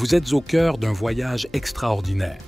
Vous êtes au cœur d'un voyage extraordinaire.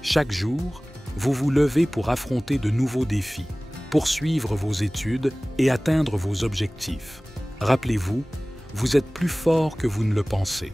Chaque jour, vous vous levez pour affronter de nouveaux défis, poursuivre vos études et atteindre vos objectifs. Rappelez-vous, vous êtes plus fort que vous ne le pensez.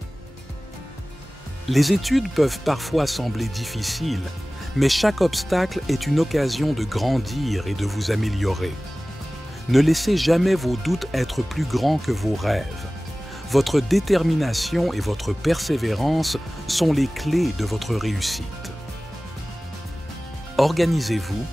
Les études peuvent parfois sembler difficiles, mais chaque obstacle est une occasion de grandir et de vous améliorer. Ne laissez jamais vos doutes être plus grands que vos rêves. Votre détermination et votre persévérance sont les clés de votre réussite. Organisez-vous,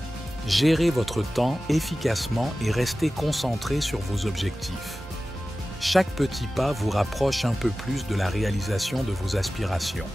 gérez votre temps efficacement et restez concentré sur vos objectifs. Chaque petit pas vous rapproche un peu plus de la réalisation de vos aspirations.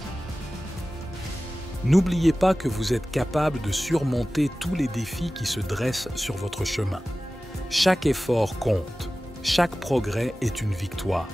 N'oubliez pas que vous êtes capable de surmonter tous les défis qui se dressent sur votre chemin. Chaque effort compte, chaque progrès est une victoire.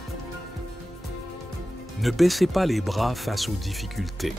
Ne baissez pas les bras face aux difficultés.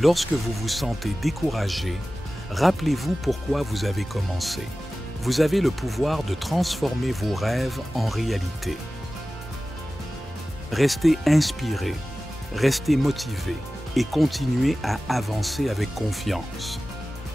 Lorsque vous vous sentez découragé, rappelez-vous pourquoi vous avez commencé. Vous avez le pouvoir de transformer vos rêves en réalité. Restez inspiré, restez motivé et continuez à avancer avec confiance.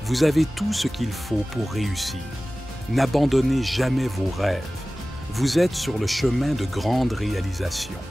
Vous avez tout ce qu'il faut pour réussir. N'abandonnez jamais vos rêves. Vous êtes sur le chemin de grandes réalisations.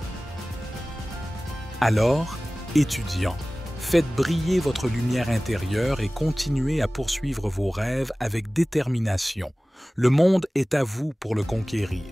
Alors, étudiants, faites briller votre lumière intérieure et continuez à poursuivre vos rêves avec détermination. Le monde est à vous pour le conquérir.